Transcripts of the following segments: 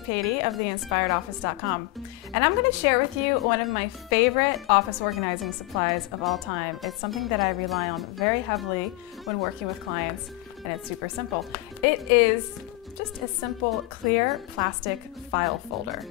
Paide of theinspiredoffice.com and I'm going to share with you one of my favorite office organizing supplies of all time. It's something that I rely on very heavily when working with clients and it's super simple. It is just a simple clear plastic file folder.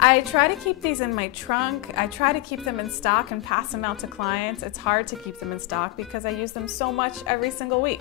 I try to keep these in my trunk. I try to keep them in stock and pass them out to clients. It's hard to keep them in stock because I use them so much every single week.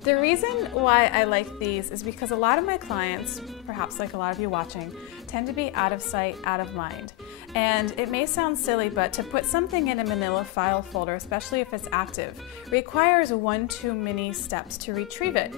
The reason why I like these is because a lot of my clients, perhaps like a lot of you watching, tend to be out of sight, out of mind. And it may sound silly, but to put something in a manila file folder, especially if it's active, requires one too many steps to retrieve it.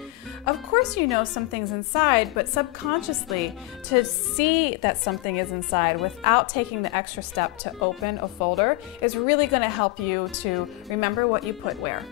Of course you know something's inside, but subconsciously, to see that something is inside without taking the extra step to open a folder is really gonna help you to remember what you put where.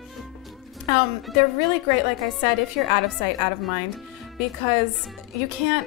Um, they're really great, like I said, if you're out of sight, out of mind, because you can't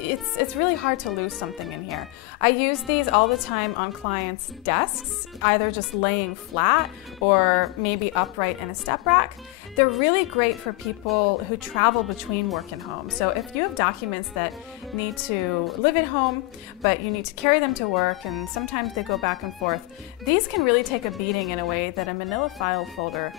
it's, it's really hard to lose something in here. I use these all the time on clients' desks, either just laying flat or maybe upright in a step rack. They're really great for people who travel between work and home. So if you have documents that need to live at home, but you need to carry them to work and sometimes they go back and forth, these can really take a beating in a way that a manila file folder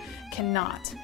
cannot.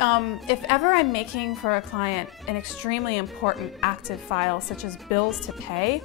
Um, if ever I'm making for a client an extremely important active file, such as bills to pay,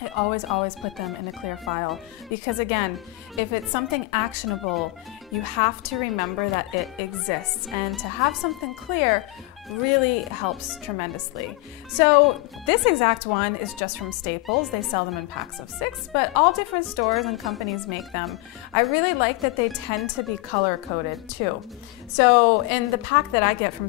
I always, always put them in a clear file because again, if it's something actionable, you have to remember that it exists and to have something clear really helps tremendously. So this exact one is just from Staples. They sell them in packs of six, but all different stores and companies make them. I really like that they tend to be color coded too. So in the pack that I get from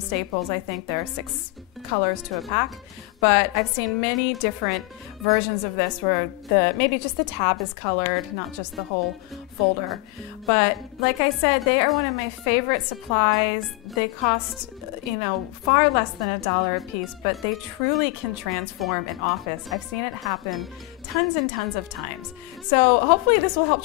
Staples, I think there are six colors to a pack, but I've seen many different versions of this where the maybe just the tab is colored, not just the whole folder. But like I said, they are one of my favorite supplies. They cost, you know, far less than a dollar a piece, but they truly can transform an office. I've seen it happen tons and tons of times. So hopefully this will help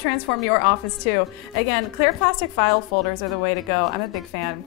transform your office too. Again, clear plastic file folders are the way to go. I'm a big fan.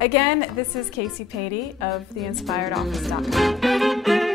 Again, this is Kacy Paide of theinspiredoffice.com.